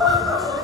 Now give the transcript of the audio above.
Oh,